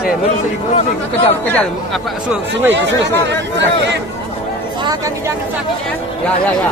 Eh, melusuri, melusuri, kejar, kejar, apa, su- sungai, sungai, sungai. Usahakan jangan sakit ya. Ya, ya, ya.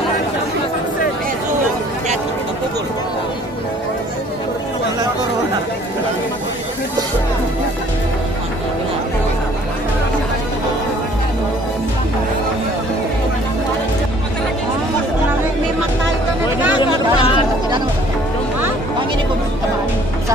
Eh, tuh, jatuh itu pukul.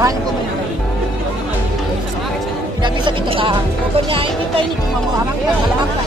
Usahakan pun tidak bisa kita tahan. Pokoknya kita ini cuma mau aman kalau apa?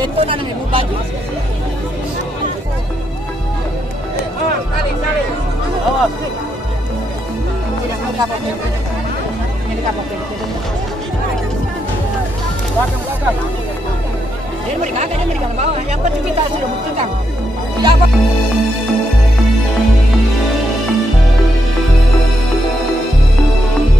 Oh. Oh. Tidak mau kapok. Ini mereka dia mereka bawah. Yang penting kita sudah buktikan. Ya?